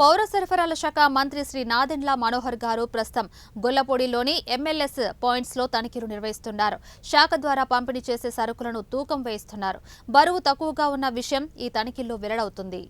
పౌర సరఫరాల శాఖ మంత్రి శ్రీ నాదెండ్ల మనోహర్ గారు ప్రస్తుతం గొల్లపూడిలోని ఎంఎల్ఎస్ పాయింట్స్లో తనిఖీలు నిర్వహిస్తున్నారు. శాఖ ద్వారా పంపిణీ చేసే సరుకులను తూకం వేయిస్తున్నారు. బరువు తక్కువగా ఉన్న విషయం ఈ తనిఖీల్లో వెల్లడవుతుంది.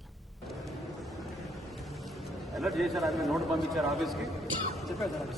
అలర్ట్ చేశారా? మీరు నోటు పంపించారు ఆఫీస్కి.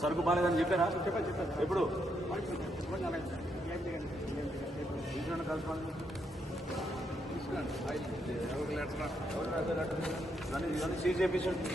సరుకు బాగాలేదని చెప్పారా? చెప్పారు చెప్పారు ఎప్పుడు కలుసుకోండి దాన్ని సీజ్ చేయించండి.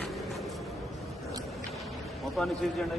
మొత్తాన్ని సీజ్ చేయండి.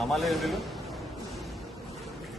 Amale ödülü.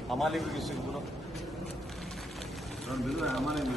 Amale bilgisi bunu. Ben bilmem amale bilmem.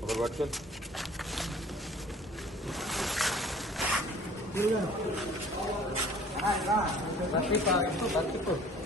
Haber baktın. Buyurun. Hayır, hayır. Bakıp, bakıp, bakıp.